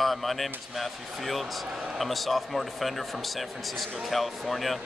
Hi, my name is Matthew Fields. I'm a sophomore defender from San Francisco, California.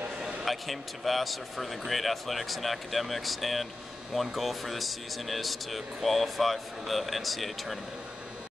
I came to Vassar for the great athletics and academics, and one goal for this season is to qualify for the NCAA tournament.